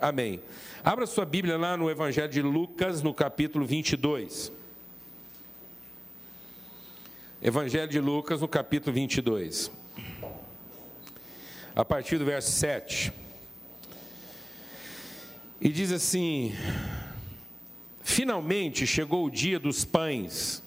Amém. Abra sua Bíblia lá no Evangelho de Lucas, no capítulo 22. Evangelho de Lucas, no capítulo 22. A partir do verso 7. E diz assim: Finalmente chegou o dia dos pães,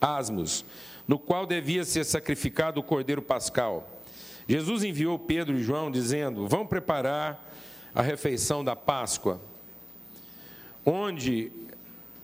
asmos, no qual devia ser sacrificado o cordeiro pascal. Jesus enviou Pedro e João, dizendo: Vão preparar a refeição da Páscoa. Onde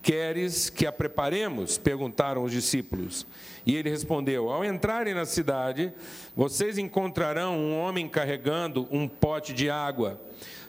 queres que a preparemos? perguntaram os discípulos. E ele respondeu: Ao entrarem na cidade, vocês encontrarão um homem carregando um pote de água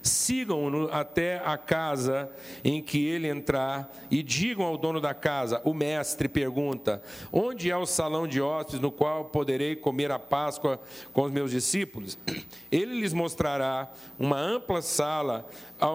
sigam-no até a casa em que ele entrar e digam ao dono da casa: O mestre pergunta: Onde é o salão de hóspedes no qual poderei comer a Páscoa com os meus discípulos? Ele lhes mostrará uma ampla sala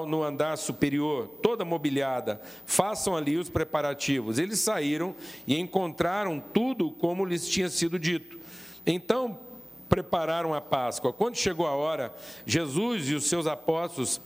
no andar superior, toda mobiliada. Façam ali os preparativos. Eles saíram e encontraram tudo como lhes tinha sido dito. Então prepararam a Páscoa. Quando chegou a hora, Jesus e os seus apóstolos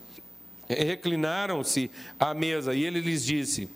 reclinaram-se à mesa e ele lhes disse: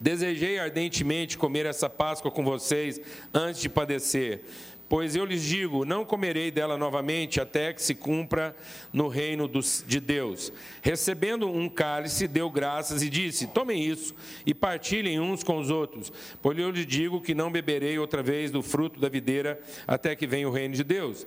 Desejei ardentemente comer essa Páscoa com vocês antes de padecer. Pois eu lhes digo: não comerei dela novamente até que se cumpra no reino dos, de Deus. Recebendo um cálice, deu graças e disse: Tomem isso e partilhem uns com os outros, pois eu lhes digo que não beberei outra vez do fruto da videira até que venha o reino de Deus.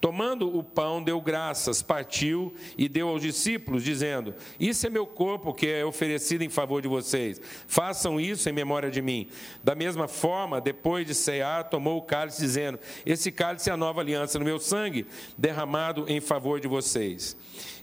Tomando o pão, deu graças, partiu e deu aos discípulos, dizendo: Isso é meu corpo que é oferecido em favor de vocês. Façam isso em memória de mim. Da mesma forma, depois de cear, tomou o cálice, dizendo: Esse cálice é a nova aliança no meu sangue, derramado em favor de vocês.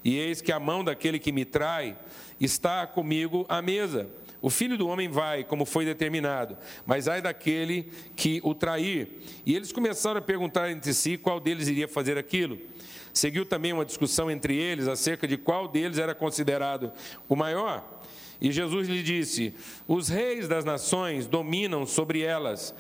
E eis que a mão daquele que me trai está comigo à mesa. O filho do homem vai, como foi determinado, mas ai daquele que o trair. E eles começaram a perguntar entre si qual deles iria fazer aquilo. Seguiu também uma discussão entre eles acerca de qual deles era considerado o maior. E Jesus lhe disse: Os reis das nações dominam sobre elas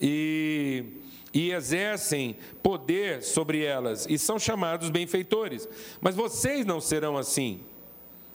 e, e exercem poder sobre elas, e são chamados benfeitores. Mas vocês não serão assim.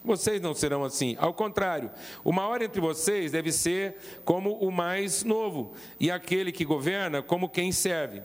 Vocês não serão assim. Ao contrário, o maior entre vocês deve ser como o mais novo, e aquele que governa como quem serve.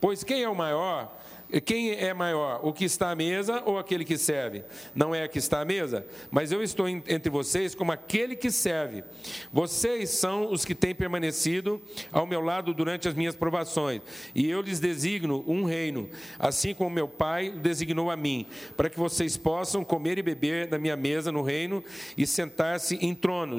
Pois quem é o maior quem é maior, o que está à mesa ou aquele que serve? Não é a que está à mesa, mas eu estou entre vocês como aquele que serve. Vocês são os que têm permanecido ao meu lado durante as minhas provações, e eu lhes designo um reino, assim como meu Pai designou a mim, para que vocês possam comer e beber da minha mesa no reino e sentar-se em trono,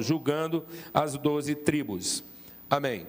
julgando as doze tribos. Amém.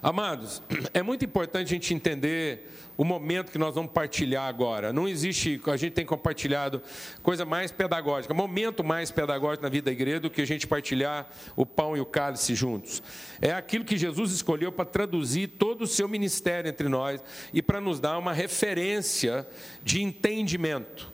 Amados, é muito importante a gente entender o momento que nós vamos partilhar agora. Não existe, a gente tem compartilhado coisa mais pedagógica, momento mais pedagógico na vida da igreja do que a gente partilhar o pão e o cálice juntos. É aquilo que Jesus escolheu para traduzir todo o seu ministério entre nós e para nos dar uma referência de entendimento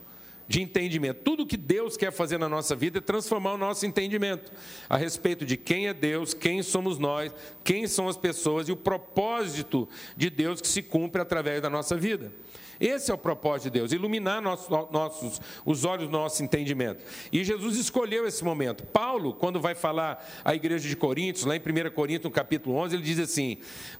de entendimento. Tudo que Deus quer fazer na nossa vida é transformar o nosso entendimento a respeito de quem é Deus, quem somos nós, quem são as pessoas e o propósito de Deus que se cumpre através da nossa vida. Esse é o propósito de Deus, iluminar nossos, os olhos do nosso entendimento. E Jesus escolheu esse momento. Paulo, quando vai falar à igreja de Coríntios, lá em 1 Coríntios, no capítulo 11, ele diz assim: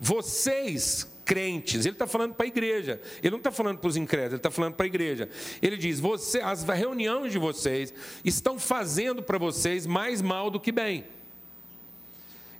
Vocês crentes, ele está falando para a igreja, ele não está falando para os incrédulos, ele está falando para a igreja. Ele diz: você, as reuniões de vocês estão fazendo para vocês mais mal do que bem.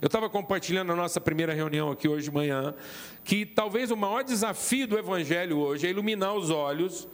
Eu estava compartilhando na nossa primeira reunião aqui hoje de manhã que talvez o maior desafio do Evangelho hoje é iluminar os olhos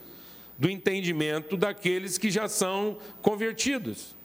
do entendimento daqueles que já são convertidos.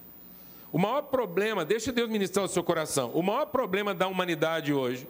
O maior problema, deixa Deus ministrar o seu coração, o maior problema da humanidade hoje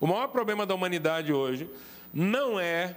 o maior problema da humanidade hoje não é,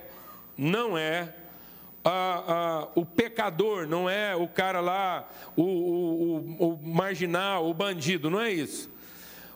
não é o pecador, não é o cara lá, o, o, o marginal, o bandido, não é isso.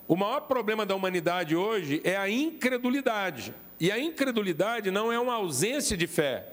O maior problema da humanidade hoje é a incredulidade. E a incredulidade não é uma ausência de fé.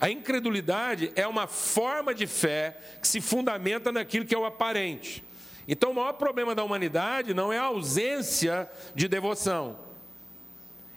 A incredulidade é uma forma de fé que se fundamenta naquilo que é o aparente. Então, o maior problema da humanidade não é a ausência de devoção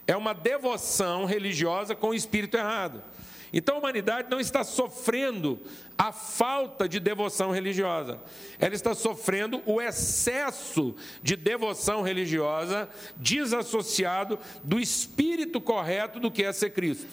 é uma devoção religiosa com o espírito errado. Então a humanidade não está sofrendo a falta de devoção religiosa, ela está sofrendo o excesso de devoção religiosa desassociado do espírito correto do que é ser Cristo.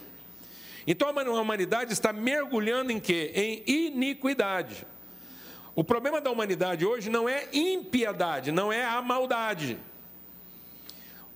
Então a humanidade está mergulhando em quê? Em iniquidade. O problema da humanidade hoje não é impiedade, não é a maldade.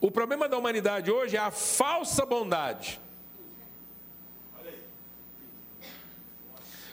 O problema da humanidade hoje é a falsa bondade.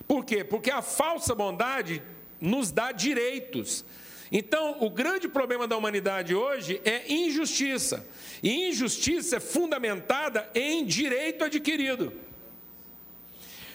Por quê? Porque a falsa bondade nos dá direitos. Então, o grande problema da humanidade hoje é injustiça. E injustiça é fundamentada em direito adquirido.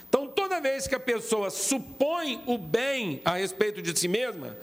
Então, toda vez que a pessoa supõe o bem a respeito de si mesma,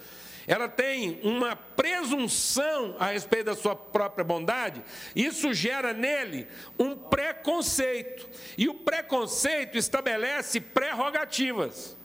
ela tem uma presunção a respeito da sua própria bondade, isso gera nele um preconceito. E o preconceito estabelece prerrogativas.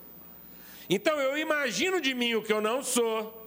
Então eu imagino de mim o que eu não sou,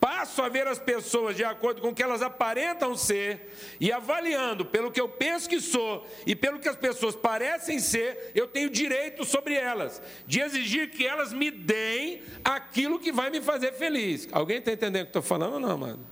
passo a ver as pessoas de acordo com o que elas aparentam ser, e avaliando pelo que eu penso que sou e pelo que as pessoas parecem ser, eu tenho direito sobre elas, de exigir que elas me deem aquilo que vai me fazer feliz. Alguém está entendendo o que estou falando ou não, mano?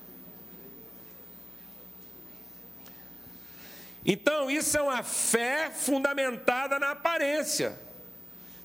Então, isso é uma fé fundamentada na aparência.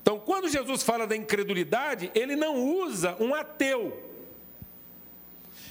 Então, quando Jesus fala da incredulidade, ele não usa um ateu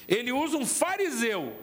ele usa um fariseu.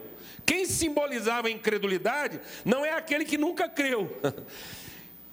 Quem simbolizava a incredulidade não é aquele que nunca creu.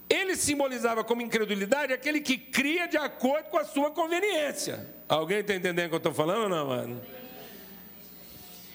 Ele simbolizava como incredulidade aquele que cria de acordo com a sua conveniência. Alguém está entendendo o que eu estou falando ou não, mano?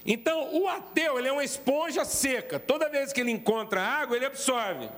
Então, o ateu ele é uma esponja seca. Toda vez que ele encontra água, ele absorve.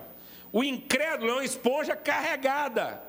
O incrédulo é uma esponja carregada.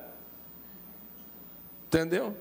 Entendeu?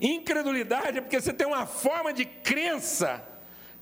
Incredulidade é porque você tem uma forma de crença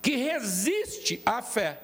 que resiste à fé.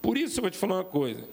Por isso eu vou te falar uma coisa.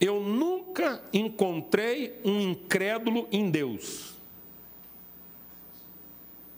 Eu nunca encontrei um incrédulo em Deus.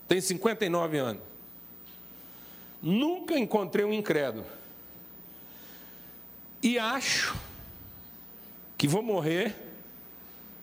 Tem 59 anos. Nunca encontrei um incrédulo. E acho que vou morrer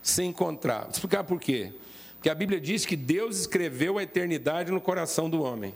se encontrar. Vou explicar por quê. Porque a Bíblia diz que Deus escreveu a eternidade no coração do homem.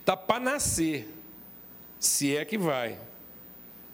Está para nascer, se é que vai.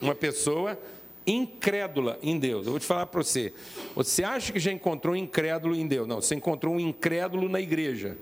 Uma pessoa incrédula em Deus. Eu vou te falar para você. Você acha que já encontrou um incrédulo em Deus? Não, você encontrou um incrédulo na igreja.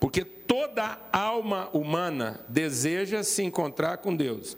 Porque toda alma humana deseja se encontrar com Deus.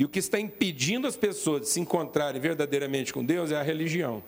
E o que está impedindo as pessoas de se encontrarem verdadeiramente com Deus é a religião.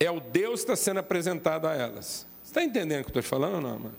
É o Deus que está sendo apresentado a elas. Você está entendendo o que eu estou falando ou não, mano?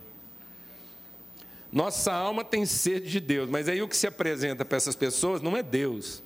Nossa alma tem sede de Deus, mas aí o que se apresenta para essas pessoas não é Deus.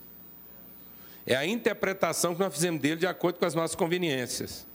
É a interpretação que nós fizemos dele de acordo com as nossas conveniências.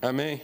Amém?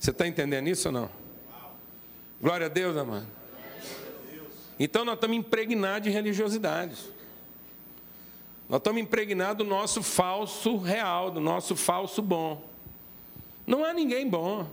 Você está entendendo isso ou não? Glória a Deus, amado. Então nós estamos impregnados de religiosidade. Nós estamos impregnados do nosso falso real, do nosso falso bom. Não há ninguém bom.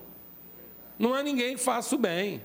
Não há ninguém que faça o bem.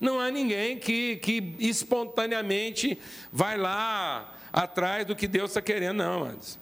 Não há ninguém que, que espontaneamente vai lá atrás do que Deus está querendo, não, amados.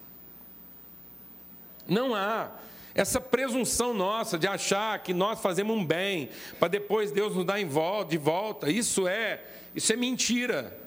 Não há. Essa presunção nossa de achar que nós fazemos um bem para depois Deus nos dar em volta, de volta, isso é, isso é mentira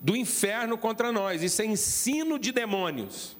do inferno contra nós. Isso é ensino de demônios.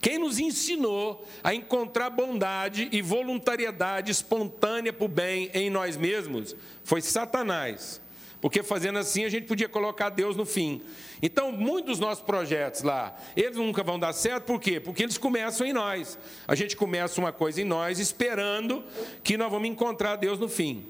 Quem nos ensinou a encontrar bondade e voluntariedade espontânea para o bem em nós mesmos foi Satanás. Porque fazendo assim a gente podia colocar Deus no fim. Então, muitos dos nossos projetos lá, eles nunca vão dar certo, por quê? Porque eles começam em nós. A gente começa uma coisa em nós, esperando que nós vamos encontrar Deus no fim.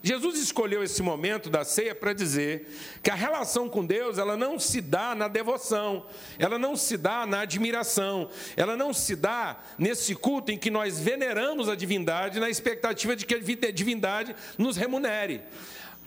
Jesus escolheu esse momento da ceia para dizer que a relação com Deus, ela não se dá na devoção, ela não se dá na admiração, ela não se dá nesse culto em que nós veneramos a divindade na expectativa de que a divindade nos remunere.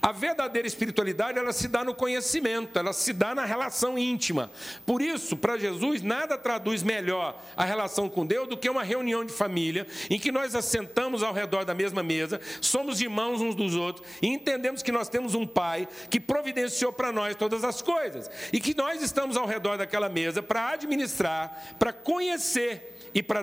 A verdadeira espiritualidade, ela se dá no conhecimento, ela se dá na relação íntima. Por isso, para Jesus, nada traduz melhor a relação com Deus do que uma reunião de família em que nós assentamos ao redor da mesma mesa, somos irmãos uns dos outros e entendemos que nós temos um Pai que providenciou para nós todas as coisas e que nós estamos ao redor daquela mesa para administrar, para conhecer e para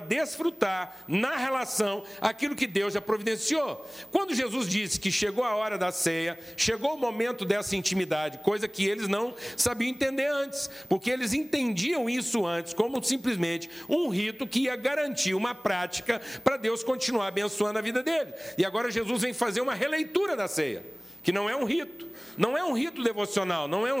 desfrutar na relação aquilo que Deus já providenciou. Quando Jesus disse que chegou a hora da ceia, chegou o momento dessa intimidade, coisa que eles não sabiam entender antes, porque eles entendiam isso antes como simplesmente um rito que ia garantir uma prática para Deus continuar abençoando a vida dele. E agora Jesus vem fazer uma releitura da ceia que não é um rito, não é um rito devocional, não é um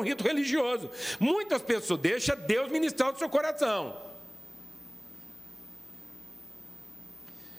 rito religioso. Muitas pessoas deixam Deus ministrar o seu coração.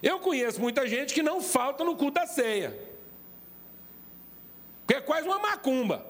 Eu conheço muita gente que não falta no culto da ceia. Que é quase uma macumba.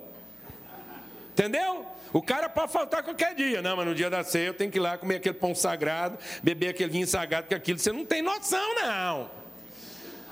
Entendeu? O cara pode faltar qualquer dia. Não, mas no dia da ceia eu tenho que ir lá comer aquele pão sagrado, beber aquele vinho sagrado, que aquilo você não tem noção, não.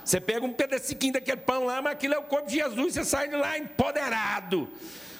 Você pega um pedacinho daquele pão lá, mas aquilo é o corpo de Jesus, você sai de lá empoderado.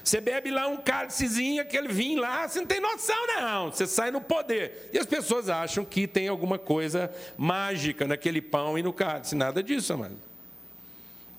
Você bebe lá um cálicezinho, aquele vinho lá, você não tem noção, não. Você sai no poder. E as pessoas acham que tem alguma coisa mágica naquele pão e no cálice. Nada disso, amado.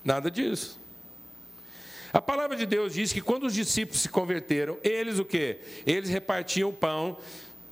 Nada disso. A palavra de Deus diz que quando os discípulos se converteram, eles o quê? Eles repartiam o pão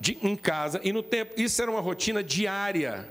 de, em casa e no tempo. Isso era uma rotina diária.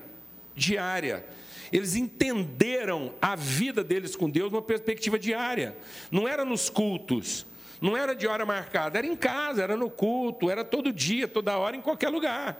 Diária. Eles entenderam a vida deles com Deus numa perspectiva diária. Não era nos cultos, não era de hora marcada, era em casa, era no culto, era todo dia, toda hora, em qualquer lugar.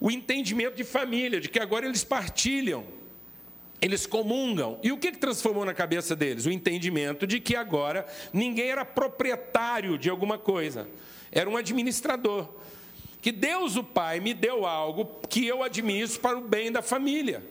O entendimento de família, de que agora eles partilham, eles comungam. E o que, transformou na cabeça deles? O entendimento de que agora ninguém era proprietário de alguma coisa, era um administrador. Que Deus, o Pai, me deu algo que eu administro para o bem da família.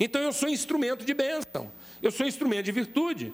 Então eu sou instrumento de bênção, eu sou instrumento de virtude.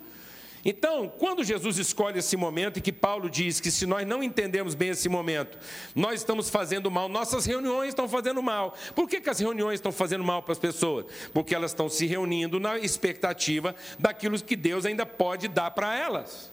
Então, quando Jesus escolhe esse momento, e que Paulo diz que se nós não entendemos bem esse momento, nós estamos fazendo mal, nossas reuniões estão fazendo mal. Por que, que as reuniões estão fazendo mal para as pessoas? Porque elas estão se reunindo na expectativa daquilo que Deus ainda pode dar para elas.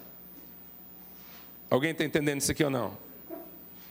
Alguém está entendendo isso aqui ou não?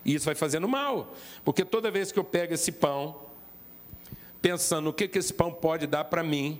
E isso vai fazendo mal, porque toda vez que eu pego esse pão, pensando o que, que esse pão pode dar para mim,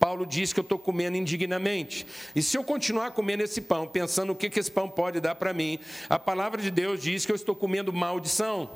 Paulo diz que eu estou comendo indignamente. E se eu continuar comendo esse pão, pensando o que, que esse pão pode dar para mim, a palavra de Deus diz que eu estou comendo maldição.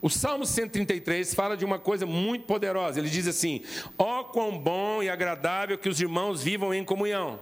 O Salmo 133 fala de uma coisa muito poderosa. Ele diz assim: Ó oh, quão bom e agradável que os irmãos vivam em comunhão.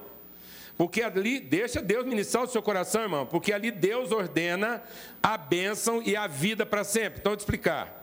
Porque ali, deixa Deus ministrar o seu coração, irmão, porque ali Deus ordena a bênção e a vida para sempre. Então, eu vou te explicar.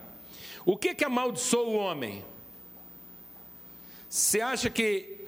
O que que amaldiçoa o homem? Você acha que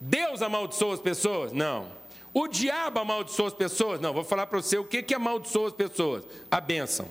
Deus amaldiçoa as pessoas? Não. O diabo amaldiçoa as pessoas? Não. Vou falar para você o que que amaldiçoa as pessoas? A bênção.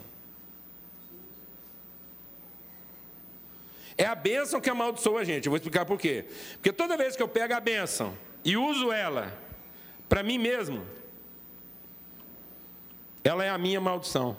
É a bênção que amaldiçoa a gente. Eu vou explicar por quê. Porque toda vez que eu pego a bênção e uso ela para mim mesmo, ela é a minha maldição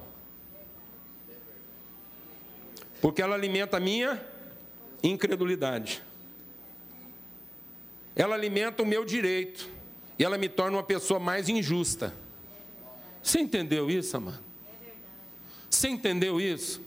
porque ela alimenta a minha incredulidade. Ela alimenta o meu direito e ela me torna uma pessoa mais injusta. Você entendeu isso, amado? Você entendeu isso?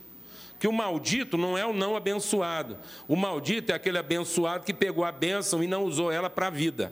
Que o maldito não é o não abençoado. O maldito é aquele abençoado que pegou a bênção e não usou ela para a vida.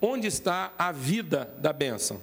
Onde está a vida da bênção?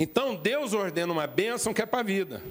Então Deus ordena uma bênção que é para a vida.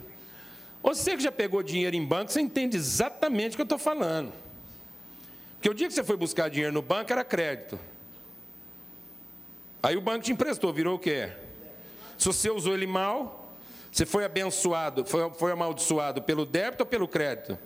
Você que já pegou dinheiro em banco, você entende exatamente o que eu estou falando. Porque o dia que você foi buscar dinheiro no banco era crédito. Aí o banco te emprestou, virou o quê? Se você usou ele mal, você foi abençoado, foi, foi amaldiçoado pelo débito ou pelo crédito?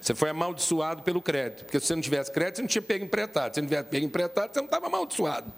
Você foi amaldiçoado pelo crédito. Porque se você não tivesse crédito, você não tinha pego empretado. Se você não tivesse pego empretado, você não estava amaldiçoado.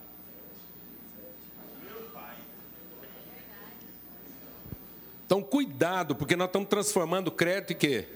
Então, cuidado, porque nós estamos transformando crédito em quê?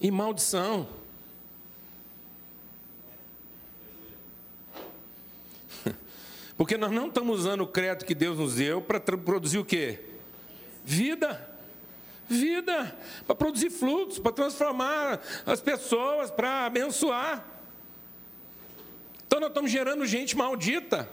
Em maldição. Porque nós não estamos usando o crédito que Deus nos deu para produzir o quê? Vida. Vida. Para produzir fluxo, para transformar as pessoas, para abençoar. Então nós estamos gerando gente maldita.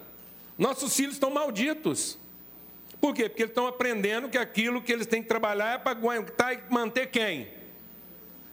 Nossos filhos estão malditos. Por quê? Porque eles estão aprendendo que aquilo que eles têm que trabalhar é para aguentar e manter quem?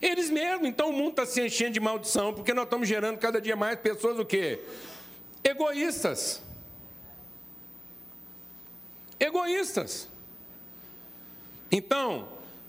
Eles mesmos. Então o mundo está se enchendo de maldição, porque nós estamos gerando cada dia mais pessoas o quê? Egoístas. Egoístas. Então,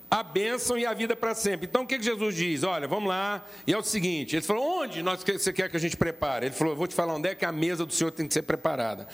a bênção e a vida para sempre. Então o que Jesus diz? Olha, vamos lá. E é o seguinte: ele falou, onde nós, você quer que a gente prepare? Ele falou, eu vou te falar onde é que a mesa do Senhor tem que ser preparada.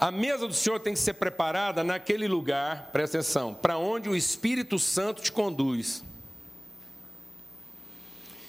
A mesa do Senhor tem que ser preparada naquele lugar, presta atenção, para onde o Espírito Santo te conduz.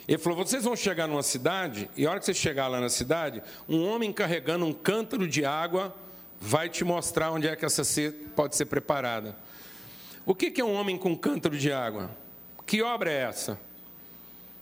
Ele falou: vocês vão chegar numa cidade, e a hora que você chegar lá na cidade, um homem carregando um cântaro de água vai te mostrar onde é que essa pode ser preparada. O que é um homem com cântaro de água? Que obra é essa?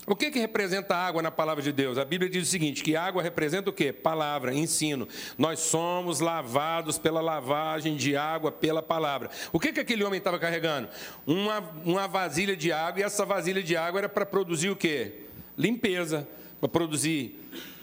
O que, que representa água na palavra de Deus? A Bíblia diz o seguinte: que água representa o quê? Palavra, ensino. Nós somos lavados pela lavagem de água pela palavra. O que, que aquele homem estava carregando? Uma, uma vasilha de água, e essa vasilha de água era para produzir o quê? Limpeza, para produzir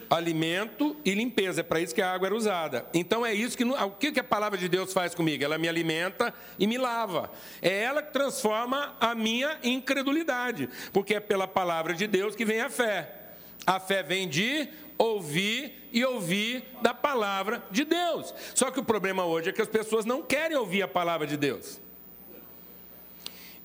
alimento e limpeza. É para isso que a água era usada. Então é isso que o que a palavra de Deus faz comigo? Ela me alimenta e me lava. É ela que transforma a minha incredulidade, porque é pela palavra de Deus que vem a fé. A fé vem de ouvir e ouvir da palavra de Deus. Só que o problema hoje é que as pessoas não querem ouvir a palavra de Deus.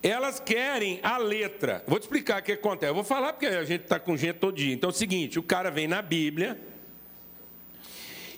Elas querem a letra. Vou te explicar o que acontece. Eu vou falar porque a gente está com gente todo dia. Então é o seguinte: o cara vem na Bíblia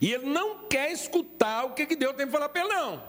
e ele não quer escutar o que, que Deus tem para falar para ele, não.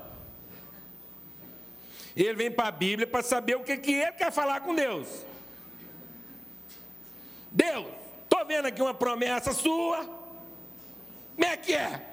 Ele vem para a Bíblia para saber o que, que ele quer falar com Deus. Deus, estou vendo aqui uma promessa sua. Como é que é?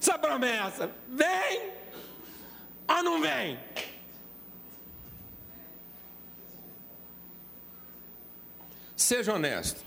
Essa promessa vem ou não vem? Seja honesto.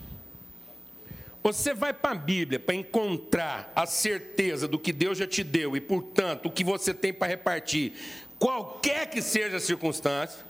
Você vai para a Bíblia para encontrar a certeza do que Deus já te deu e, portanto, o que você tem para repartir, qualquer que seja a circunstância,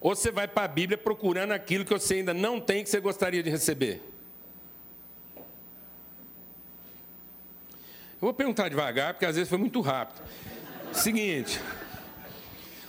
ou você vai para a Bíblia procurando aquilo que você ainda não tem que você gostaria de receber? Eu vou perguntar devagar, porque às vezes foi muito rápido. Seguinte,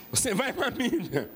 você vai para a Bíblia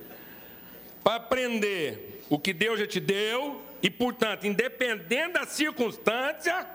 para aprender o que Deus já te deu, e, portanto, independente da circunstância,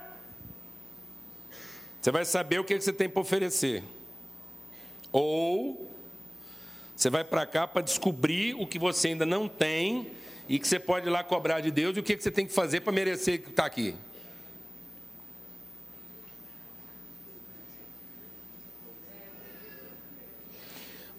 você vai saber o que você tem para oferecer. Ou você vai para cá para descobrir o que você ainda não tem e que você pode ir lá cobrar de Deus e o que você tem que fazer para merecer estar tá aqui.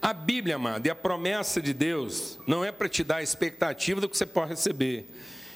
A Bíblia, amado, e a promessa de Deus não é para te dar a expectativa do que você pode receber,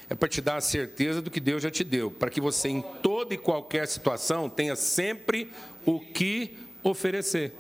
é para te dar a certeza do que Deus já te deu, para que você, em toda e qualquer situação, tenha sempre o que oferecer.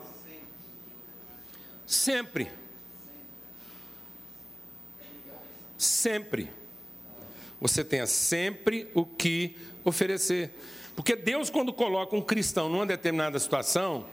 Sempre. Sempre. Você tenha sempre o que oferecer. Porque Deus, quando coloca um cristão numa determinada situação,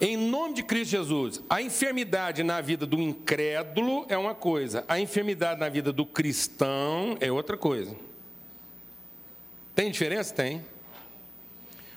em nome de Cristo Jesus, a enfermidade na vida do incrédulo é uma coisa, a enfermidade na vida do cristão é outra coisa. Tem diferença? Tem.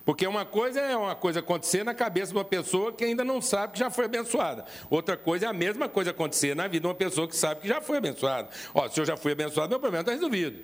Porque uma coisa é uma coisa acontecer na cabeça de uma pessoa que ainda não sabe que já foi abençoada. Outra coisa é a mesma coisa acontecer na vida de uma pessoa que sabe que já foi abençoada. Ó, se eu já fui abençoado, meu problema está resolvido.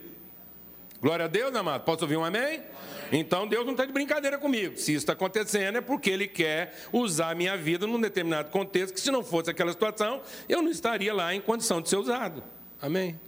Glória a Deus, amado. Posso ouvir um amém? Então Deus não está de brincadeira comigo. Se isso está acontecendo é porque Ele quer usar a minha vida num determinado contexto, que se não fosse aquela situação, eu não estaria lá em condição de ser usado. Amém?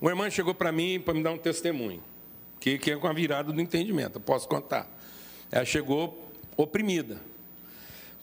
Uma irmã chegou para mim para me dar um testemunho, que, que é com a virada do entendimento, eu posso contar. Ela chegou oprimida,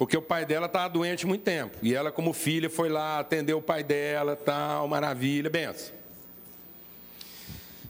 porque o pai dela estava doente muito tempo, e ela, como filha, foi lá atender o pai dela, tal, maravilha, benção.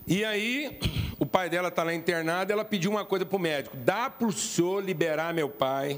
E aí, o pai dela está lá internado, ela pediu uma coisa para o médico: dá para o senhor liberar meu pai,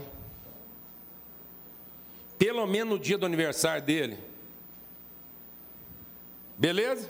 pelo menos no dia do aniversário dele. Beleza?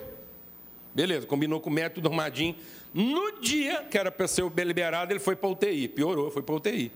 Beleza, combinou com o médico, tudo arrumadinho. No dia que era para ser liberado, ele foi para UTI. Piorou, foi para UTI.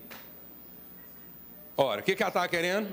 Ora, o que, que ela estava querendo?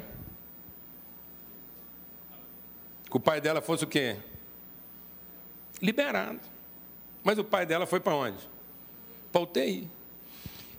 Que o pai dela fosse o quê? Liberado. Mas o pai dela foi para onde? Para UTI.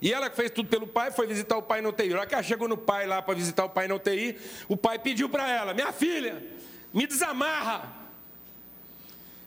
E ela que fez tudo pelo pai, foi visitar o pai na UTI. Na que ela chegou no pai lá para visitar o pai na UTI, o pai pediu para ela: Minha filha, me desamarra.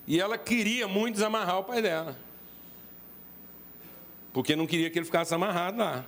E ela queria muito desamarrar o pai dela. Porque não queria que ele ficasse amarrado lá.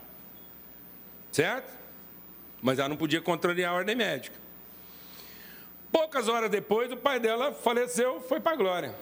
Certo? Mas ela não podia contrariar a ordem médica. Poucas horas depois, o pai dela faleceu, foi para a glória.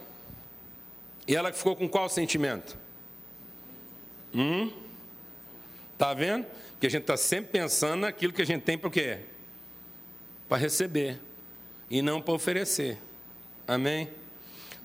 E ela ficou com qual sentimento? Hum? Tá vendo? Porque a gente está sempre pensando naquilo que a gente tem para o quê? Para receber. E não para oferecer. Amém?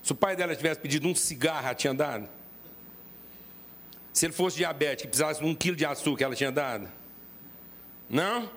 Se o pai dela tivesse pedido um cigarro, ela tinha dado? Se ele fosse diabético e precisasse de um quilo de açúcar, ela tinha dado? Não?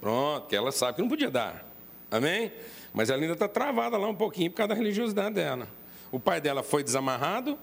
Pronto, que ela sabe que não podia dar. Amém? Mas ela ainda está travada lá um pouquinho por causa da religiosidade dela. O pai dela foi desamarrado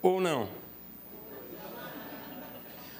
ou não?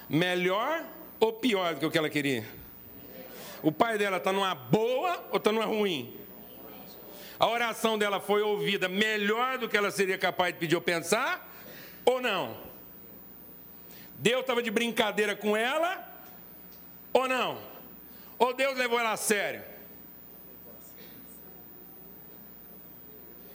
melhor ou pior do que o que ela queria? O pai dela está numa boa ou está numa ruim? A oração dela foi ouvida melhor do que ela seria capaz de pedir ou pensar? Ou não? Deus estava de brincadeira com ela? Ou não? Ou Deus levou ela a sério?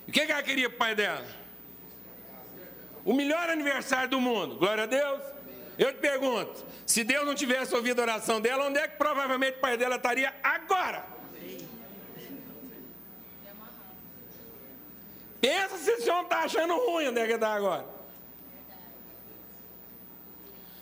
O que, que ela queria para o pai dela? O melhor aniversário do mundo. Glória a Deus. Eu te pergunto, se Deus não tivesse ouvido a oração dela, onde é que provavelmente o pai dela estaria agora? Pensa se esse homem está achando ruim onde é que está agora.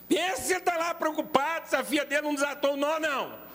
Pensa se ele está lá preocupado, se a filha dele não desatou o nó, não.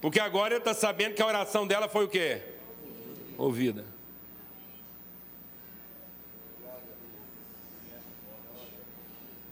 Porque agora ele está sabendo que a oração dela foi o quê? Ouvida.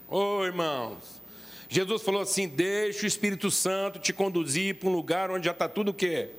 Ô oh, irmãos, Jesus falou assim: deixa o Espírito Santo te conduzir para um lugar onde já está tudo o quê?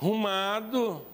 Arrumado.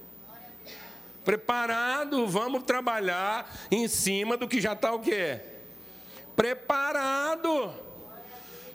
Preparado, vamos trabalhar em cima do que já está o quê? Preparado.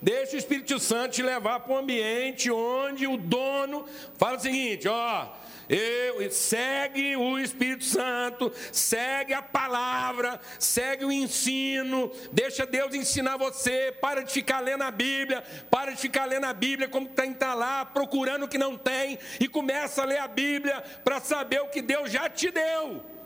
Deixa o Espírito Santo te levar para um ambiente onde o dono fala o seguinte: ó, eu, segue o Espírito Santo, segue a palavra, segue o ensino, deixa Deus ensinar você, para de ficar lendo a Bíblia, para de ficar lendo a Bíblia como tem estar lá, procurando o que não tem, e começa a ler a Bíblia para saber o que Deus já te deu.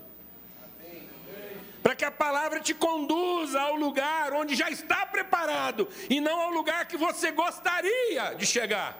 Para que a palavra te conduza ao lugar onde já está preparado, e não ao lugar que você gostaria de chegar.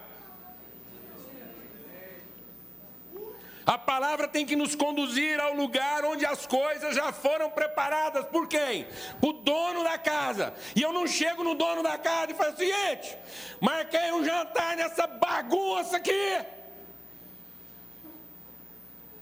A palavra tem que nos conduzir ao lugar onde as coisas já foram preparadas. Por quem? Por dono da casa. E eu não chego no dono da casa e falo o seguinte: marquei um jantar nessa bagunça aqui.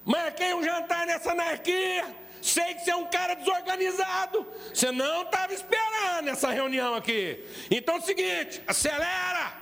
Marquei um jantar nessa anarquia. Sei que você é um cara desorganizado. Você não estava esperando essa reunião aqui. Então é o seguinte: acelera.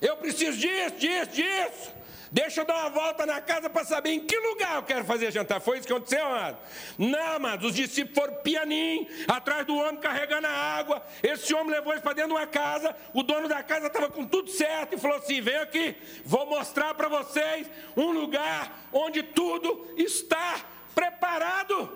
Eu preciso disso, disso, disso. Deixa eu dar uma volta na casa para saber em que lugar eu quero fazer jantar. Foi isso que aconteceu, amado? Não, amado. Os discípulos foram pianinho, atrás do homem carregando a água. Esse homem levou eles para dentro de uma casa. O dono da casa estava com tudo certo e falou assim: vem aqui, vou mostrar para vocês um lugar onde tudo está preparado.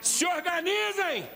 Se organizem.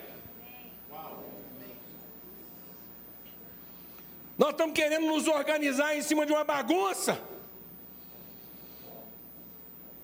Nós estamos querendo nos organizar em cima de uma bagunça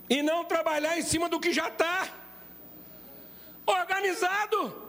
e não trabalhar em cima do que já está organizado.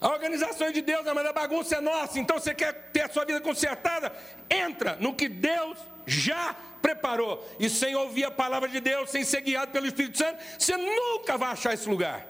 A organização é de Deus, mas a bagunça é nossa. Então você quer ter a sua vida consertada? Entra no que Deus já preparou. E sem ouvir a palavra de Deus, sem ser guiado pelo Espírito Santo, você nunca vai achar esse lugar.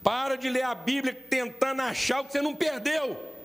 Para de ler a Bíblia tentando achar o que você não perdeu.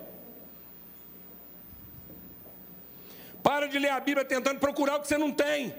Para de ler a Bíblia tentando procurar o que você não tem.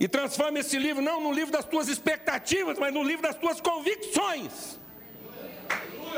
E transforma esse livro não no livro das tuas expectativas, mas no livro das tuas convicções.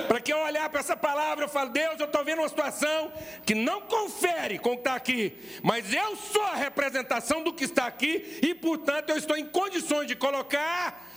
Para que eu olhar para essa palavra, eu falo, Deus, eu estou vendo uma situação que não confere com o que está aqui, mas eu sou a representação do que está aqui e, portanto, eu estou em condições de colocar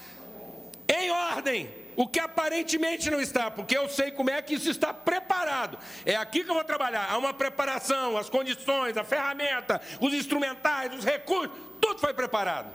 em ordem o que aparentemente não está, porque eu sei como é que isso está preparado. É aqui que eu vou trabalhar. Há uma preparação, as condições, a ferramenta, os instrumentais, os recursos, tudo foi preparado.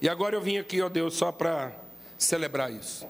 E agora eu vim aqui, ó Deus, só para celebrar isso.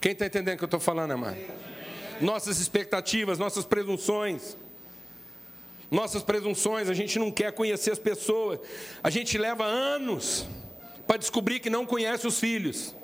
Quem está entendendo o que eu estou falando, amado? Nossas expectativas, nossas presunções. Nossas presunções, a gente não quer conhecer as pessoas. A gente leva anos para descobrir que não conhece os filhos.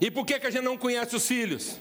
E por que, que a gente não conhece os filhos?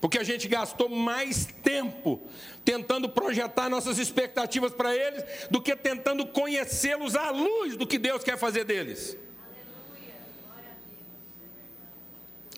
Porque a gente gastou mais tempo tentando projetar nossas expectativas para eles do que tentando conhecê-los à luz do que Deus quer fazer deles.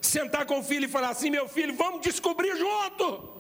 Sentar com o filho e falar assim: meu filho, vamos descobrir junto,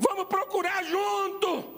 vamos procurar junto.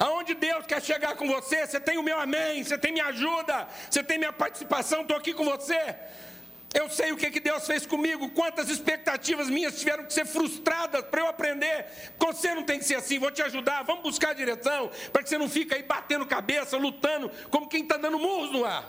Aonde Deus quer chegar com você, você tem o meu amém, você tem minha ajuda, você tem minha participação, estou aqui com você. Eu sei o que, que Deus fez comigo, quantas expectativas minhas tiveram que ser frustradas para eu aprender. Você não tem que ser assim, vou te ajudar, vamos buscar a direção, para que você não fique aí batendo cabeça, lutando, como quem está dando murros no ar.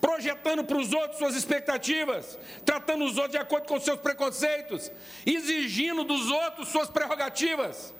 Projetando para os outros suas expectativas, tratando os outros de acordo com seus preconceitos, exigindo dos outros suas prerrogativas.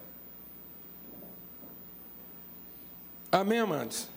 Amém, amados?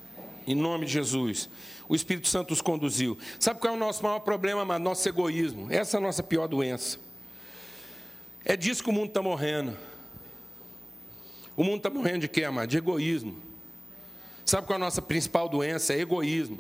Em nome de Jesus. O Espírito Santo os conduziu. Sabe qual é o nosso maior problema, amado? Nosso egoísmo. Essa é a nossa pior doença. É disso que o mundo está morrendo. O mundo está morrendo de quê, amado? De egoísmo. Sabe qual é a nossa principal doença? É egoísmo.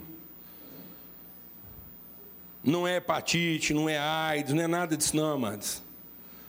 Não é hepatite, não é AIDS, não é nada disso, não, amados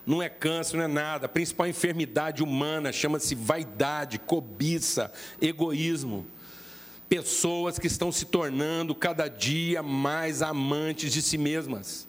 não é câncer, não é nada. A principal enfermidade humana chama-se vaidade, cobiça, egoísmo. Pessoas que estão se tornando cada dia mais amantes de si mesmas.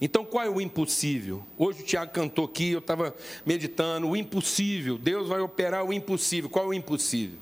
Então, qual é o impossível? Hoje o Tiago cantou aqui, eu estava meditando, o impossível. Deus vai operar o impossível. Qual é o impossível?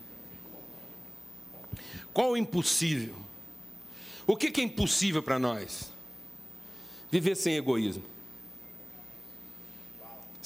Qual é o impossível? O que é impossível para nós? Viver sem egoísmo.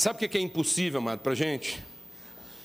Sabe o que é impossível, amado, para a gente?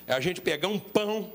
É a gente pegar um pão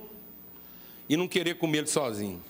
e não querer comer ele sozinho.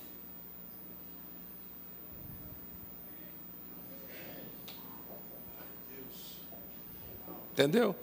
Entendeu?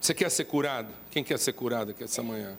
Você quer ser curado? Quem quer ser curado aqui essa manhã?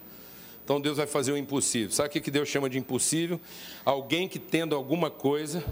Então Deus vai fazer o impossível. Sabe o que Deus chama de impossível? Alguém que tendo alguma coisa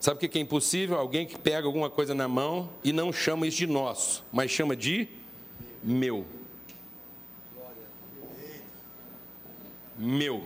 Sabe o que é impossível? Alguém que pega alguma coisa na mão e não chama isso de nosso, mas chama de meu. Meu.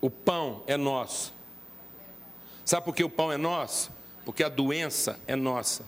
O pão é nosso. Sabe por que o pão é nosso? Porque a doença é nossa.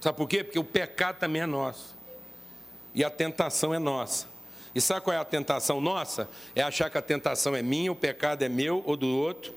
Sabe por quê? Porque o pecado também é nosso. E a tentação é nossa. E sabe qual é a tentação nossa? É achar que a tentação é minha, o pecado é meu ou do outro.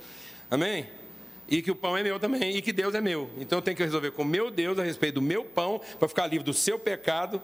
Amém? E que o pão é meu também, e que Deus é meu. Então eu tenho que resolver com meu Deus a respeito do meu pão, para ficar livre do seu pecado.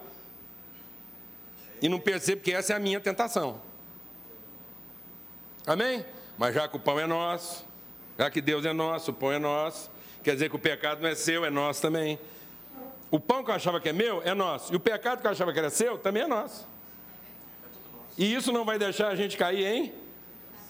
E não percebo que essa é a minha tentação. Amém? Mas já que o pão é nosso, já que Deus é nosso, o pão é nosso, quer dizer que o pecado não é seu, é nosso também. O pão que eu achava que é meu é nosso, e o pecado que eu achava que era seu também é nosso. E isso não vai deixar a gente cair em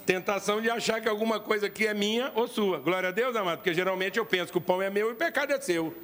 tentação de achar que alguma coisa aqui é minha ou sua. Glória a Deus, amado, porque geralmente eu penso que o pão é meu e o pecado é seu.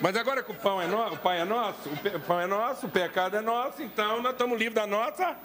Mas agora que o pão é nosso, o pai é nosso, o pão é nosso, o pecado é nosso, então nós estamos livres da nossa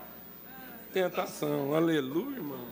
tentação. Aleluia, irmão.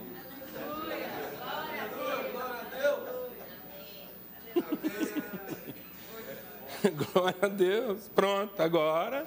Glória a Deus. Pronto, agora.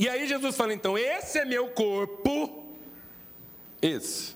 E aí Jesus fala: então, esse é meu corpo, esse,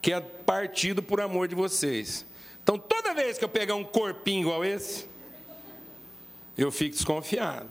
que é partido por amor de vocês. Então, toda vez que eu pegar um corpinho igual esse, eu fico desconfiado.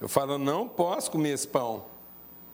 Eu falo: não posso comer esse pão,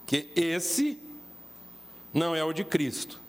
que esse não é o de Cristo.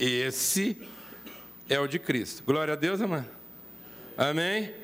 Esse é o de Cristo. Glória a Deus, amém? Amém?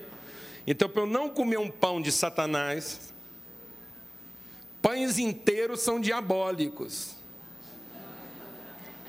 Então, para eu não comer um pão de Satanás, pães inteiros são diabólicos.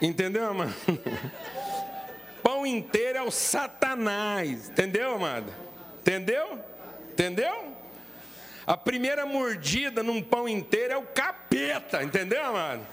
Entendeu, mano? Pão inteiro é o Satanás. Entendeu, amada? Entendeu? Entendeu? A primeira mordida num pão inteiro é o capeta. Entendeu, amado?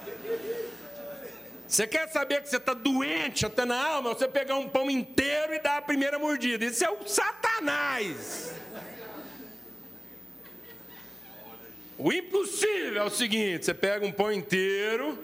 Você quer saber que você está doente até na alma? Você pegar um pão inteiro e dar a primeira mordida. Isso é o Satanás. O impossível é o seguinte: você pega um pão inteiro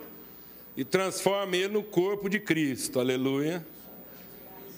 e transforma ele no corpo de Cristo. Aleluia.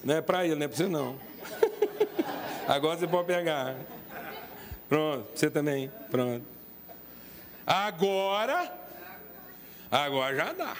Não é para ele, não é para você não. Agora você pode pegar. Pronto, você também. Pronto. Agora, agora já dá.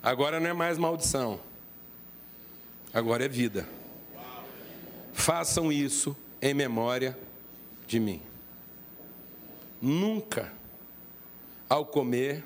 Agora não é mais maldição. Agora é vida. Façam isso em memória de mim. Nunca, ao comer,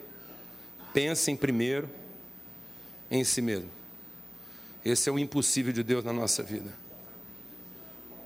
pensem primeiro em si mesmo. Esse é o impossível de Deus na nossa vida.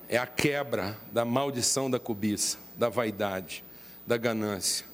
É a quebra da maldição da cobiça, da vaidade, da ganância.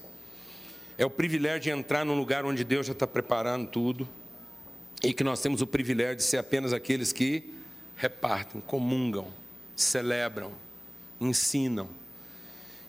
É o privilégio de entrar num lugar onde Deus já está preparando tudo e que nós temos o privilégio de ser apenas aqueles que repartem, comungam, celebram, ensinam.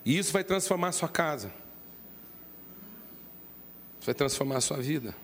E isso vai transformar a sua casa. Isso vai transformar a sua vida.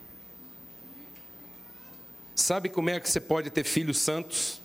Sabe como é que você pode ter filhos santos?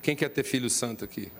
Quem quer ter filho santo aqui?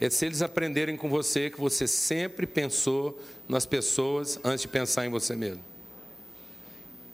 É se eles aprenderem com você que você sempre pensou nas pessoas antes de pensar em você mesmo.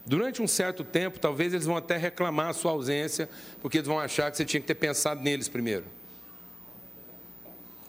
Durante um certo tempo, talvez eles vão até reclamar a sua ausência, porque eles vão achar que você tinha que ter pensado neles primeiro.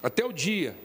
Até o dia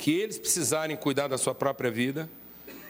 que eles precisarem cuidar da sua própria vida,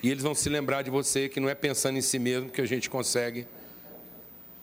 e eles vão se lembrar de você que não é pensando em si mesmo que a gente consegue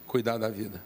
cuidar da vida.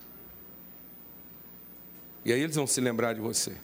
E aí eles vão se lembrar de você.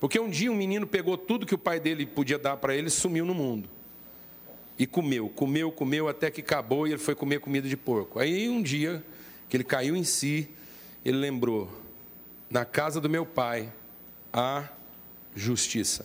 Porque um dia um menino pegou tudo que o pai dele podia dar para ele e sumiu no mundo e comeu, comeu, comeu até que acabou e ele foi comer comida de porco. Aí um dia que ele caiu em si, ele lembrou: na casa do meu pai há justiça.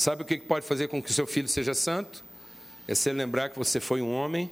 Sabe o que pode fazer com que seu filho seja santo? É se lembrar que você foi um homem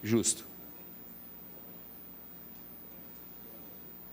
justo.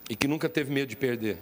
E que nunca teve medo de perder.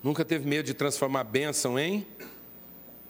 Nunca teve medo de transformar a bênção em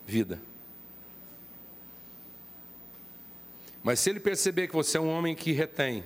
vida. Mas se ele perceber que você é um homem que retém,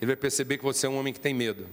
ele vai perceber que você é um homem que tem medo.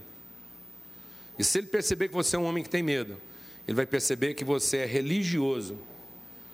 E se ele perceber que você é um homem que tem medo, ele vai perceber que você é religioso,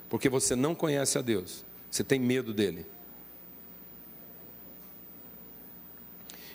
porque você não conhece a Deus, você tem medo dele.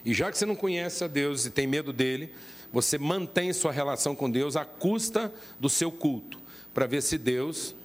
E já que você não conhece a Deus e tem medo dele, você mantém sua relação com Deus à custa do seu culto, para ver se Deus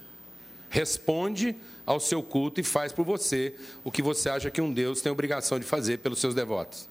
responde ao seu culto e faz por você o que você acha que um Deus tem obrigação de fazer pelos seus devotos.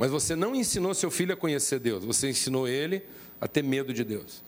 Mas você não ensinou seu filho a conhecer Deus, você ensinou ele a ter medo de Deus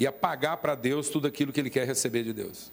e a pagar para Deus tudo aquilo que ele quer receber de Deus.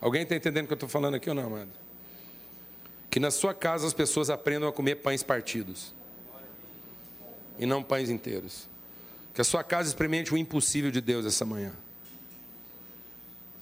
Alguém está entendendo o que eu estou falando aqui ou não, amado? Que na sua casa as pessoas aprendam a comer pães partidos e não pães inteiros. Que a sua casa experimente o impossível de Deus essa manhã.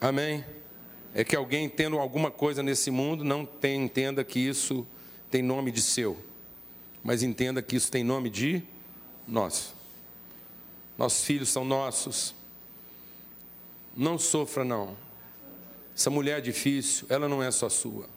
Amém? É que alguém tendo alguma coisa nesse mundo não tem, entenda que isso tem nome de seu, mas entenda que isso tem nome de nosso. Nossos filhos são nossos. Não sofra, não. Essa mulher é difícil, ela não é só sua,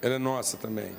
ela é nossa também.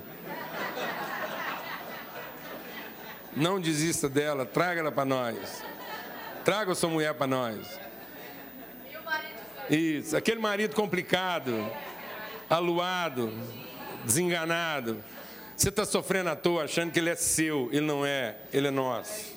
Não desista dela, traga ela para nós. Traga sua mulher para nós. Isso, aquele marido complicado, aluado, desenganado. Você está sofrendo à toa, achando que ele é seu. Ele não é, ele é nosso.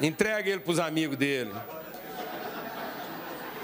Entrega ele para os amigos dele.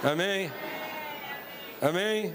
Amém? Amém?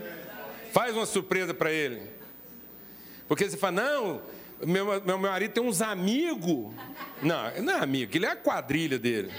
Faz uma surpresa para ele. Porque você fala, não, meu, meu marido tem uns amigos. Não, não é amigo, ele é a quadrilha dele.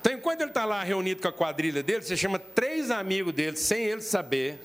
Então, enquanto ele está lá reunido com a quadrilha dele, você chama três amigos dele, sem ele saber,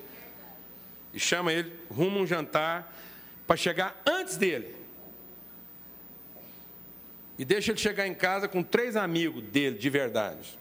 e chama ele, rumo um jantar, para chegar antes dele. e deixa ele chegar em casa com três amigos dele, de verdade.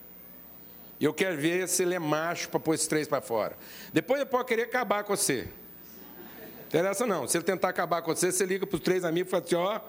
E eu quero ver se ele é macho para pôr esses três para fora. Depois ele pode querer acabar com você. Interessa não. Se ele tentar acabar com você, você liga para os três amigos e fala assim: ó,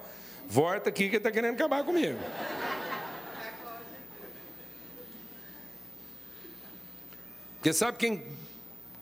volta aqui que ele está querendo acabar comigo. Porque sabe quem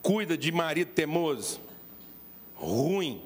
cuida de marido teimoso? Ruim.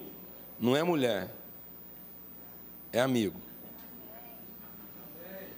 Não é mulher. É amigo.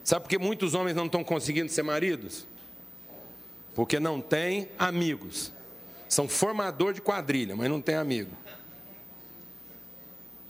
Sabe por que muitos homens não estão conseguindo ser maridos? Porque não tem amigos. São formador de quadrilha, mas não tem amigo.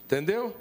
Entendeu?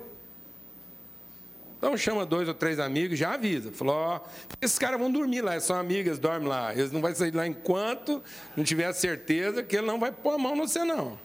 Então chama dois ou três amigos, já avisa. Falou, ó, esses caras vão dormir lá, são amigas, dormem lá. Eles não vão sair lá enquanto não tiver certeza que ele não vai pôr a mão no você, não.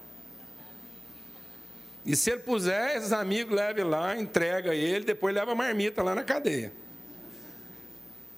E se ele puser, esses amigos leve lá, entrega ele, depois leva a marmita lá na cadeia.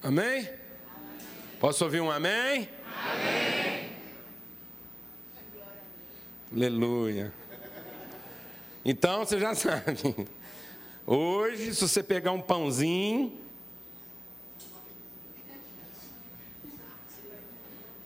Amém? Posso ouvir um amém? Amém. Aleluia. Então você já sabe. Hoje, se você pegar um pãozinho,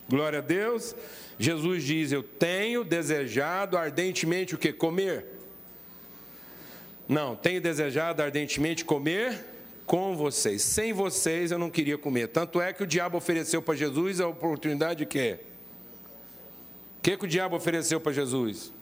glória a Deus, Jesus diz: Eu tenho desejado ardentemente o que? Comer. Não, tenho desejado ardentemente comer com vocês. Sem vocês eu não queria comer. Tanto é que o diabo ofereceu para Jesus a oportunidade de quê? O que, que o diabo ofereceu para Jesus?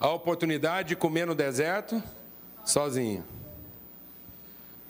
A oportunidade de comer no deserto sozinho.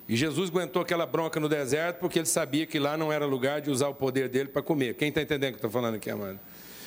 E Jesus aguentou aquela bronca no deserto porque ele sabia que lá não era lugar de usar o poder dele para comer. Quem está entendendo o que eu estou falando aqui, amado?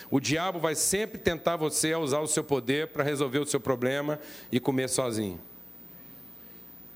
O diabo vai sempre tentar você a usar o seu poder para resolver o seu problema e comer sozinho.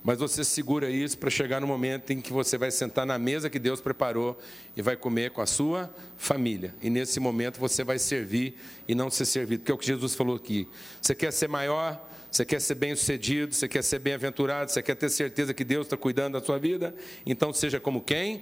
Mas você segura isso para chegar no momento em que você vai sentar na mesa que Deus preparou e vai comer com a sua família. E nesse momento você vai servir e não ser servido. Porque é o que Jesus falou aqui. Você quer ser maior? Você quer ser bem-sucedido? Você quer ser bem-aventurado? Você quer ter certeza que Deus está cuidando da sua vida? Então seja como quem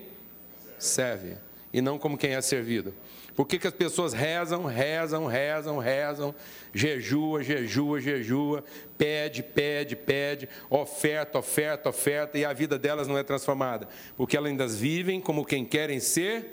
serve e não como quem é servido. Por que, que as pessoas rezam, rezam, rezam, rezam, jejua, jejua, jejua, pede, pede, pede, oferta, oferta, oferta, e a vida delas não é transformada? Porque elas ainda vivem como quem querem ser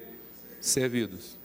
servidos,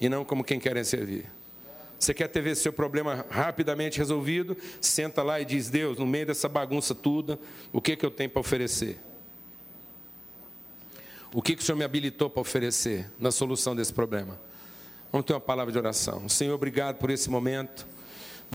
e não como quem querem servir. Você quer ter seu problema rapidamente resolvido? Senta lá e diz: Deus, no meio dessa bagunça toda, o que, que eu tenho para oferecer? O que, que o Senhor me habilitou para oferecer na solução desse problema? Vamos ter uma palavra de oração. Senhor, obrigado por esse momento.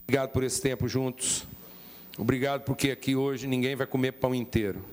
Obrigado por esse tempo juntos. Obrigado porque aqui hoje ninguém vai comer pão inteiro.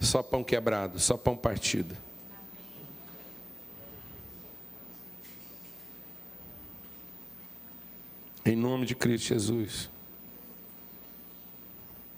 Só pão quebrado, só pão partido. Em nome de Cristo Jesus.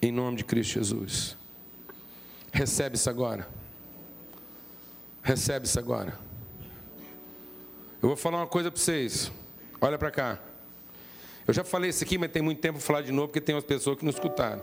Em nome de Cristo Jesus. Recebe isso agora. Recebe isso agora. Eu vou falar uma coisa para vocês. Olha para cá. Eu já falei isso aqui, mas tem muito tempo para falar de novo, porque tem umas pessoas que não escutaram.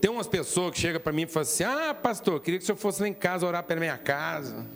Tem umas pessoas que chegam para mim e falam assim: Ah, pastor, queria que o senhor fosse lá em casa orar pela minha casa.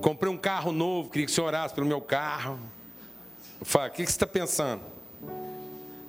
Comprei um carro novo, queria que o senhor orasse pelo meu carro. Falo: O que você está pensando?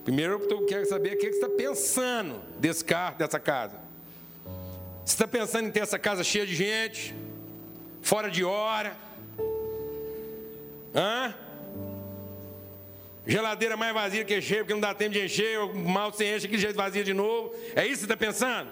Primeiro eu quero saber o que você está pensando desse carro, dessa casa. Você está pensando em ter essa casa cheia de gente? Fora de hora? Hã? Geladeira mais vazia que cheia, porque não dá tempo de encher, mal se enche, aquele jeito vazia de novo. É isso que você está pensando?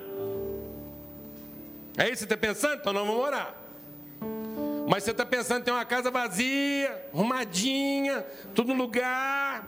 É isso que você está pensando? Então não vamos orar. Mas você está pensando em ter uma casa vazia, arrumadinha, tudo lugar.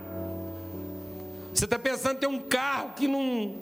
Você está pensando em ter um carro que não,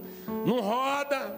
não roda,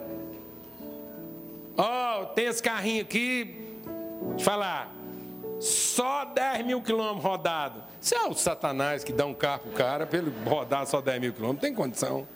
Ó, oh, tem esse carrinho aqui, te falar, só 10 mil quilômetros rodado. Se é o Satanás que dá um carro pro cara para ele rodar só 10 mil quilômetros, tem condição.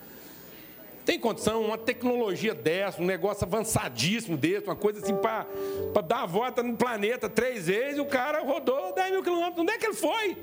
Tem condição, uma tecnologia dessa, um negócio avançadíssimo desse, uma coisa assim para dar a volta no planeta três vezes, o cara rodou 10 mil quilômetros. Onde é que ele foi?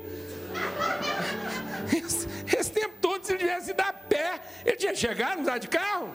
Esse, esse tempo todo, se ele tivesse ido a pé, ele tinha chegado, não de carro?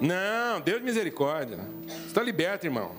Não, Deus de misericórdia. Está liberto, irmão.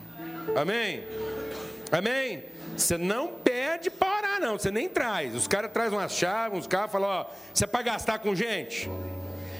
Amém? Amém? Você não pede para orar, não. Você nem traz. Os caras trazem uma chave, uns carros falam, ó, isso é para gastar com gente.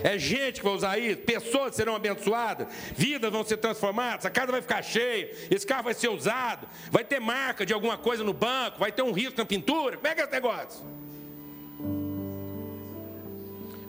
É gente que vai usar isso, pessoas serão abençoadas, vidas vão ser transformadas, a casa vai ficar cheia, esse carro vai ser usado, vai ter marca de alguma coisa no banco, vai ter um risco na pintura. Como é que é esse negócio?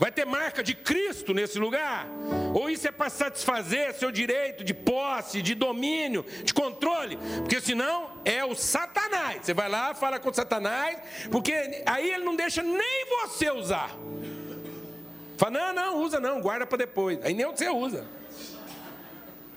Vai ter marca de Cristo nesse lugar? Ou isso é para satisfazer seu direito de posse, de domínio, de controle? Porque senão é o Satanás. Você vai lá, fala com Satanás, porque aí ele não deixa nem você usar. Fala, não, não, usa não, guarda para depois. Aí nem você usa.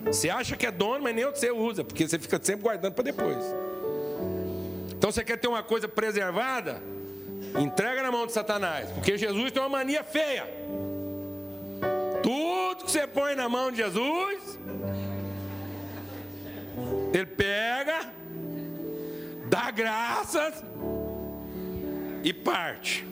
Você acha que é dono, mas nem você usa, porque você fica sempre guardando para depois. Então você quer ter uma coisa preservada? Entrega na mão de Satanás, porque Jesus tem uma mania feia. Tudo que você põe na mão de Jesus, ele pega, dá graças e parte.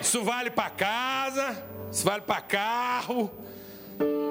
Isso vale para casa, isso vale para carro,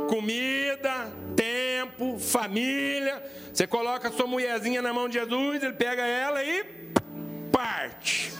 comida, tempo, família. Você coloca a sua mulherzinha na mão de Jesus, ele pega ela e parte.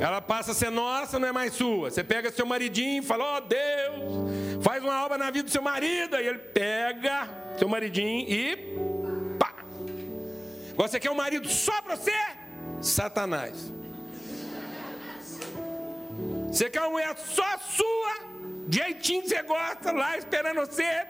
Ela passa a ser nossa, não é mais sua. Você pega seu maridinho e fala: Ó oh, Deus, faz uma obra na vida do seu marido. Aí ele pega seu maridinho e pá. Você quer um marido só para você? Satanás. Você quer uma mulher só sua, jeitinho que você gosta, lá esperando você,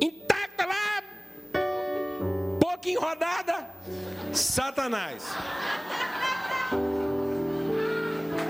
intacta lá, pouquinho rodada? Satanás.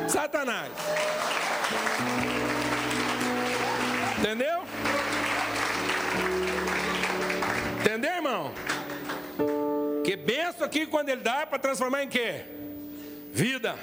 Satanás. Entendeu? Entendeu, irmão? Que benção aqui quando ele dá para transformar em quê? Vida.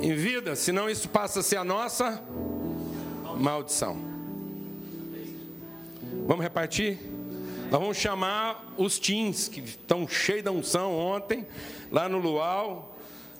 Em vida, senão isso passa a ser a nossa maldição. Vamos repartir? Nós vamos chamar os teens que estão cheios da unção ontem, lá no Luau.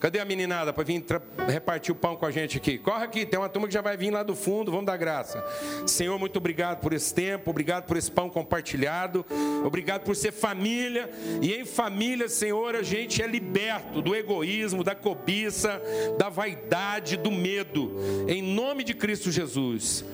Cadê a meninada para vir repartir o pão com a gente aqui? Corre aqui, tem uma turma que já vai vir lá do fundo, vamos dar graça. Senhor, muito obrigado por esse tempo, obrigado por esse pão compartilhado, obrigado por ser família. E em família, Senhor, a gente é liberto do egoísmo, da cobiça, da vaidade, do medo. Em nome de Cristo Jesus.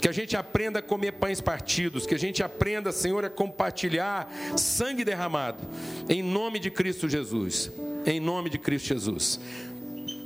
Que a gente aprenda a comer pães partidos, que a gente aprenda, Senhor, a compartilhar sangue derramado. Em nome de Cristo Jesus em nome de Cristo Jesus.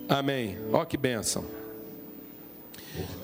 Amém. Ó que bênção.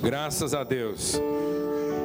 Graças a Deus.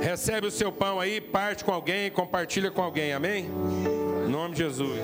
Recebe o seu pão aí, parte com alguém, compartilha com alguém. Amém? Em nome de Jesus.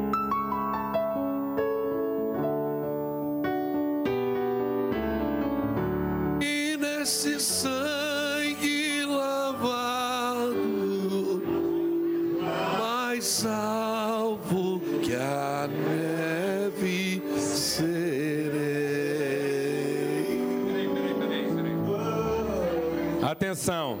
Atenção.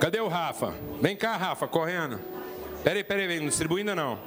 Cadê o Rafa? Vem cá, Rafa, correndo. Peraí, peraí, vem, não distribui ainda não.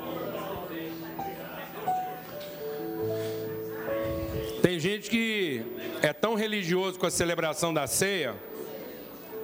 Tem gente que é tão religioso com a celebração da ceia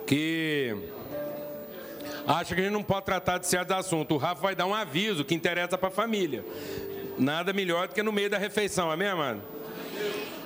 que acha que a gente não pode tratar de certos assuntos. O Rafa vai dar um aviso que interessa para a família. Nada melhor do que no meio da refeição, amém, mano?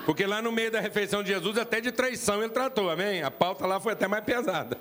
Porque lá no meio da refeição de Jesus, até de traição ele tratou, amém? A pauta lá foi até mais pesada.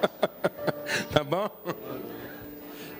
tá bom?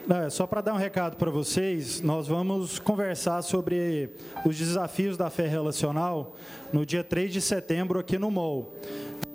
Não, é só para dar um recado para vocês, nós vamos conversar sobre os desafios da fé relacional no dia 3 de setembro aqui no MOL.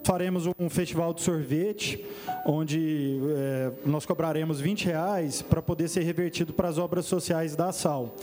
Faremos um festival de sorvete, onde é, nós cobraremos 20 reais para poder ser revertido para as obras sociais da SAL.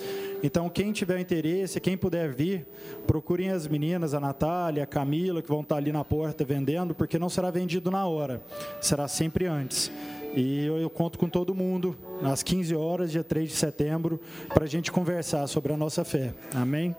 Então, quem tiver interesse, quem puder vir, procurem as meninas, a Natália, a Camila, que vão estar ali na porta vendendo, porque não será vendido na hora, será sempre antes. E eu, eu conto com todo mundo, às 15 horas, dia 3 de setembro, para a gente conversar sobre a nossa fé. Amém?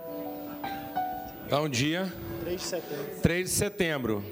Então, dia 3 de setembro. 3 de setembro.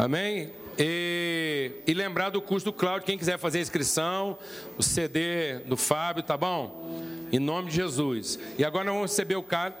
Amém? E, e lembrar do curso do Cláudio, quem quiser fazer inscrição, o CD do Fábio, tá bom? Em nome de Jesus. E agora nós vamos receber o cara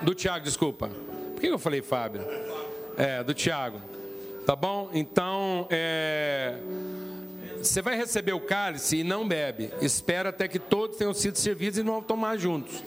do Tiago, desculpa. Por que eu falei Fábio? É, do Tiago. Tá bom? Então, é, você vai receber o cálice e não bebe. Espera até que todos tenham sido servidos e não vão tomar juntos.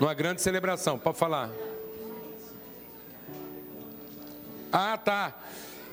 Numa grande celebração. Pode falar. Ah, tá.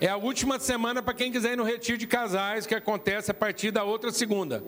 É a última semana para quem quiser ir no retiro de casais, que acontece a partir da outra segunda.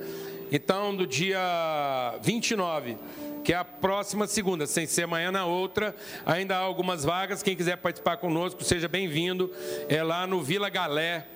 Então, do dia 29, que é a próxima segunda, sem ser amanhã na outra, ainda há algumas vagas. Quem quiser participar conosco, seja bem-vindo. É lá no Vila Galé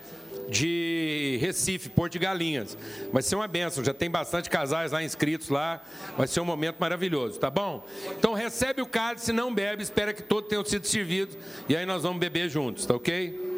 de Recife, Porto de Galinhas. Vai ser uma benção, já tem bastante casais lá inscritos lá, vai ser um momento maravilhoso, tá bom? Então recebe o cálice, não bebe, espera que todos tenham sido servidos e aí nós vamos beber juntos, tá ok?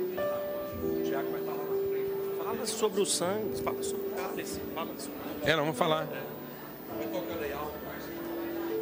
Fala sobre o sangue, fala sobre o cálice, fala sobre... É, não, vamos falar.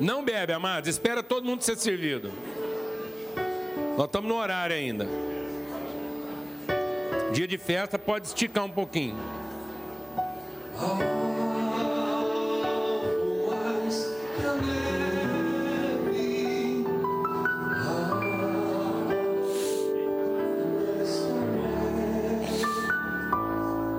Não bebe, amados, espera todo mundo ser servido. Nós estamos no horário ainda. Dia de festa pode esticar um pouquinho. Tiago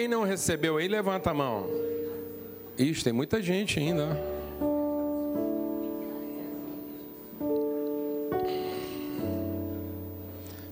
Alguém não recebeu aí? Levanta a mão. Ixi, tem muita gente ainda.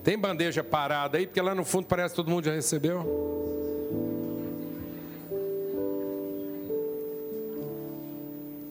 Tem bandeja parada aí, porque lá no fundo parece que todo mundo já recebeu.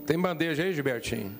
Tem bandeja aí, Gilbertinho?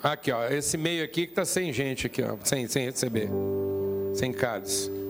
Aqui, ó, esse meio aqui que tá sem gente aqui, ó, sem, sem receber, sem cálice.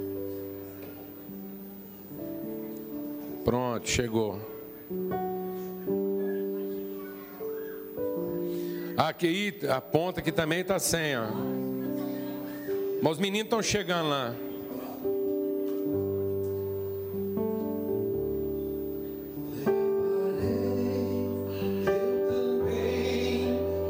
Pronto, chegou. Aqui, a ponta aqui também tá sem, ó. Mas os meninos estão chegando lá.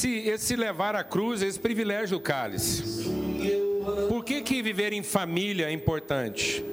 Esse, esse levar a cruz esse privilégio do cálice. Por que, que viver em família é importante?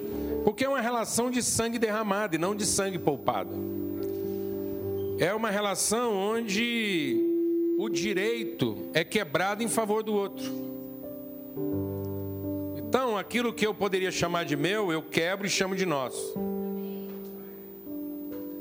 Porque é uma relação de sangue derramado e não de sangue poupado. É uma relação onde o direito é quebrado em favor do outro. Então, aquilo que eu poderia chamar de meu, eu quebro e chamo de nosso.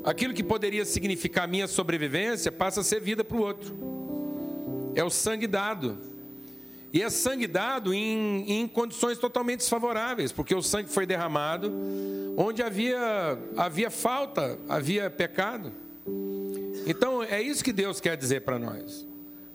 Aquilo que poderia significar minha sobrevivência passa a ser vida para o outro. É o sangue dado. E é sangue dado em, em, condições totalmente desfavoráveis, porque o sangue foi derramado onde havia, havia falta, havia pecado. Então é isso que Deus quer dizer para nós.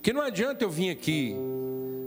Que não adianta eu vir aqui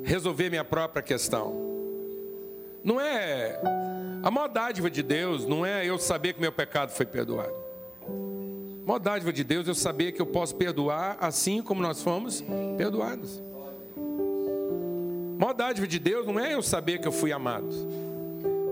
resolver minha própria questão. Não é a maior dádiva de Deus, não é eu saber que meu pecado foi perdoado. Maior dádiva de Deus eu saber que eu posso perdoar assim como nós fomos perdoados. Maior dádiva de Deus não é eu saber que eu fui amado,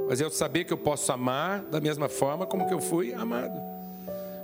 mas é eu saber que eu posso amar da mesma forma como que eu fui amado.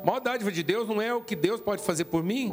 Maior dádiva de Deus não é o que Deus pode fazer por mim,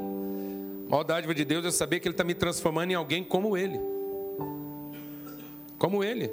maior dádiva de Deus é saber que Ele está me transformando em alguém como Ele. Como Ele.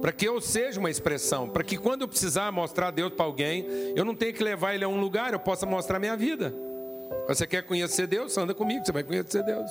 Para que eu seja uma expressão, para que quando eu precisar mostrar Deus para alguém, eu não tenha que levar Ele a um lugar, eu possa mostrar minha vida. Você quer conhecer Deus? Anda comigo, você vai conhecer Deus.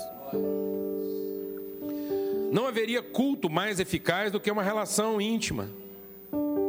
Não haveria culto mais eficaz do que uma relação íntima.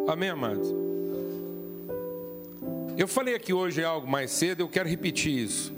Amém, amados? Eu falei aqui hoje algo mais cedo, eu quero repetir isso.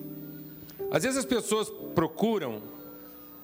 Às vezes as pessoas procuram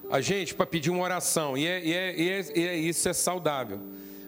a gente para pedir uma oração, e, é, e, é, e, é, é, isso é saudável.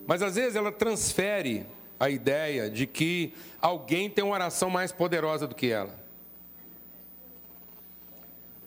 Mas às vezes ela transfere a ideia de que alguém tem uma oração mais poderosa do que ela.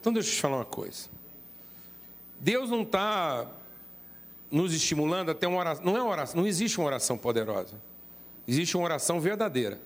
Então deixa eu te falar uma coisa. Deus não está nos estimulando a ter uma oração. Não é uma oração, não existe uma oração poderosa. Existe uma oração verdadeira.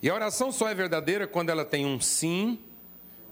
E a oração só é verdadeira quando ela tem um sim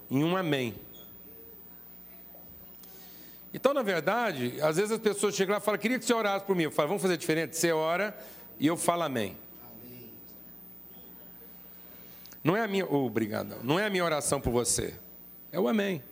e um amém. Então, na verdade, às vezes as pessoas chegam lá e falam, queria que você orasse por mim. Eu falo, vamos fazer diferente? Você ora e eu falo amém. Não é a minha, oh, obrigado, não é a minha oração por você, é o amém.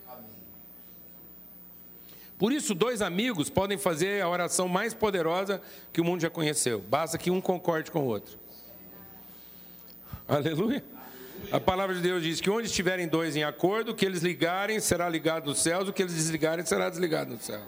Por isso, dois amigos podem fazer a oração mais poderosa que o mundo já conheceu. Basta que um concorde com o outro. Aleluia. A palavra de Deus diz que onde estiverem dois em acordo, o que eles ligarem será ligado nos céus, o que eles desligarem será desligado no céu.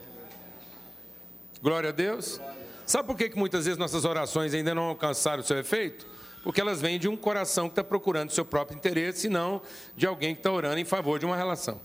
Glória a Deus. Sabe por que, que muitas vezes nossas orações ainda não alcançaram o seu efeito? Porque elas vêm de um coração que está procurando o seu próprio interesse, e não de alguém que está orando em favor de uma relação.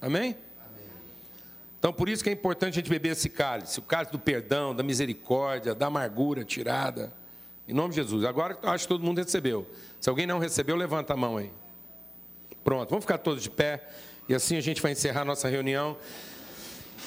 Amém? Então, por isso que é importante a gente beber esse cálice, o cálice do perdão, da misericórdia, da amargura tirada. Em nome de Jesus. Agora acho que todo mundo recebeu. Se alguém não recebeu, levanta a mão aí. Pronto, vamos ficar todos de pé. E assim a gente vai encerrar nossa reunião.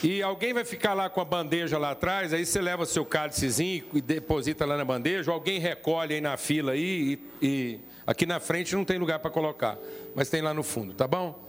E alguém vai ficar lá com a bandeja lá atrás, aí você leva seu cálicezinho e deposita lá na bandeja, ou alguém recolhe aí na fila aí, e, e aqui na frente não tem lugar para colocar, mas tem lá no fundo, tá bom?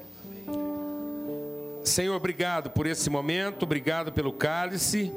Senhor, obrigado por esse momento, obrigado pelo cálice.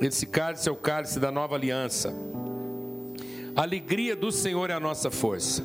Esse cálice é o cálice da nova aliança. A alegria do Senhor é a nossa força.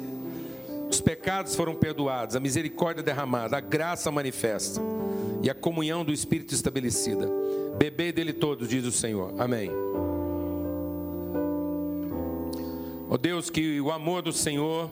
Os pecados foram perdoados, a misericórdia derramada, a graça manifesta e a comunhão do Espírito estabelecida. Bebei dele todos, diz o Senhor. Amém. Ó oh Deus, que o amor do Senhor,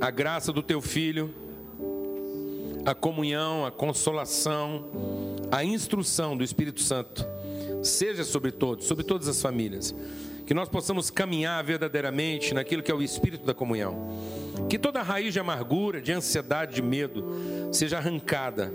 a graça do teu Filho, a comunhão, a consolação, a instrução do Espírito Santo seja sobre todos, sobre todas as famílias. Que nós possamos caminhar verdadeiramente naquilo que é o espírito da comunhão. Que toda raiz de amargura, de ansiedade, de medo seja arrancada.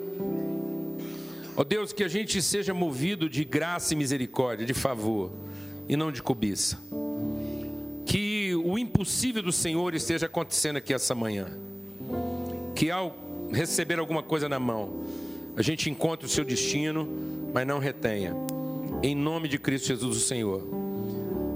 Ó oh Deus, que a gente seja movido de graça e misericórdia, de favor, e não de cobiça. Que o impossível do Senhor esteja acontecendo aqui essa manhã. Que ao receber alguma coisa na mão, a gente encontra o seu destino, mas não retenha. Em nome de Cristo Jesus, o Senhor.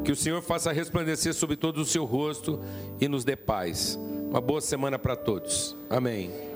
Que o Senhor faça resplandecer sobre todo o seu rosto e nos dê paz. Uma boa semana para todos. Amém.